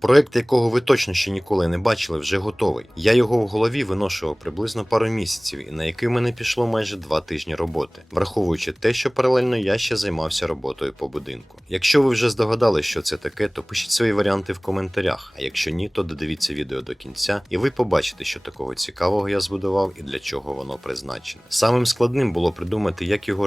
Проект, якого ви точно ще ніколи не бачили, вже готовий. Я його в голові виношував приблизно пару місяців, і на який мене пішло майже два тижні роботи, враховуючи те, що паралельно я ще займався роботою по будинку. Якщо ви вже здогадали, що це таке, то пишіть свої варіанти в коментарях. А якщо ні, то додивіться відео до кінця, і ви побачите, що такого цікавого я збудував і для чого воно призначене. Самим складним було придумати, як його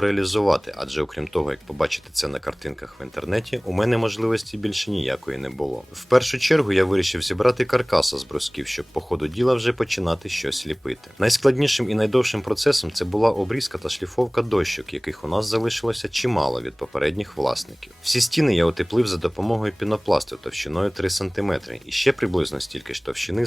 реалізувати, адже окрім того, як побачити це на картинках в інтернеті, у мене можливості більше ніякої не було. В першу чергу я вирішив зібрати каркаса з брусків, щоб по ходу діла вже починати щось ліпити. Найскладнішим і найдовшим процесом це була обрізка та шліфовка дощок, яких у нас залишилося чимало від попередніх власників. Всі стіни я утеплив за допомогою пінопласту товщиною 3 см, і ще приблизно стільки ж товщини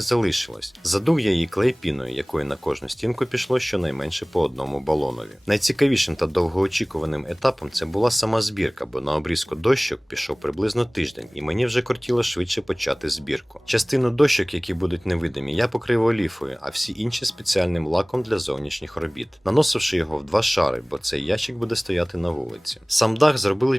залишилось. Задув я її клей піною, якої на кожну стінку пішло щонайменше по одному балонові. Найцікавішим та довгоочікуваним етапом це була сама збірка, бо на обрізку дощок пішов приблизно тиждень, і мені вже кортіло швидше почати збірку. Частину дощок, які будуть невидимі, я покрив оліфою, а всі інші спеціальним лаком для зовнішніх робіт, наносивши його в два шари, бо цей ящик буде стояти на вулиці. Сам дах зробили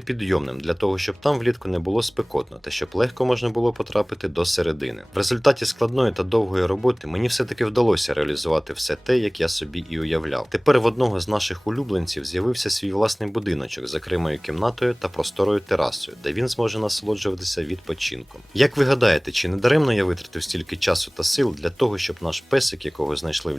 підйомним для того, щоб там влітку не було спекотно та щоб легко можна було потрапити до середини. В результаті складної та довгої роботи мені все-таки вдалося реалізувати все те, як я собі і уявляв. Тепер в одного з наших улюбленців з'явився свій власний будиночок з окремою кімнатою та просторою терасою, де він зможе насолоджуватися відпочинком. Як ви гадаєте, чи не даремно я витратив стільки часу та сил для того, щоб наш песик, якого знайшли в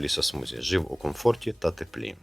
лісосмузі, жив у комфорті та теплі?